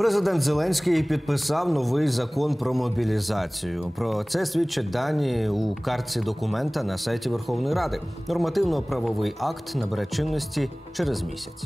Президент Зеленський підписав новий закон про мобілізацію. Про це свідчать дані у картці документа на сайті Верховної Ради. Нормативно-правовий акт набере чинності через місяць.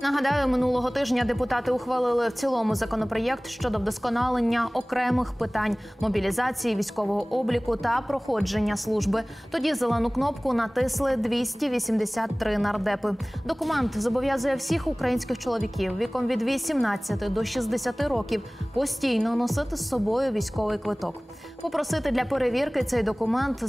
Нагадаю, минулого тижня депутати ухвалили в цілому законопроєкт щодо вдосконалення окремих питань мобілізації, військового обліку та проходження служби. Тоді зелену кнопку натисли 283 нардепи. Документ зобов'язує всіх українських чоловіків віком від 18 до 60 років постійно носити з собою військовий квиток. Попросити для перевірки цей документ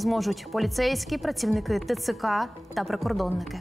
зможуть поліцейські, працівники ТЦК та прикордонники.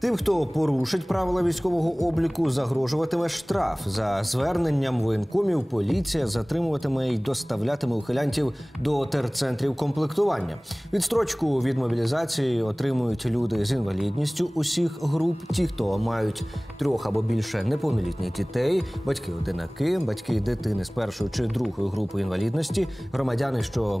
Тим, хто порушить правила військового обліку, загрожуватиме штраф. За зверненням воєнкомів поліція затримуватиме і доставлятиме ухилянтів до терцентрів комплектування. Відстрочку від мобілізації отримують люди з інвалідністю усіх груп, ті, хто мають трьох або більше неповнолітніх дітей, батьки-одинаки, батьки дитини з першої чи другої групи інвалідності, громадяни, що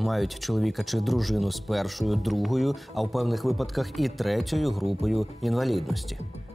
мають чоловіка чи дружину з першою, другою, а в певних випадках і третьою групою інвалідності.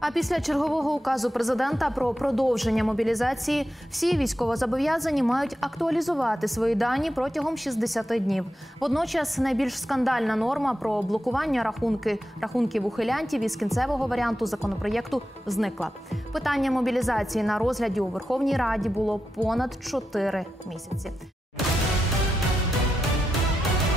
А після чергового указу президента про продовження мобілізації всі військовозобов'язані мають актуалізувати свої дані протягом 60 днів. Водночас найбільш скандальна норма про блокування рахунки рахунків ухилянтів із кінцевого варіанту законопроєкту зникла. Питання мобілізації на розгляді у Верховній Раді було понад 4 місяці.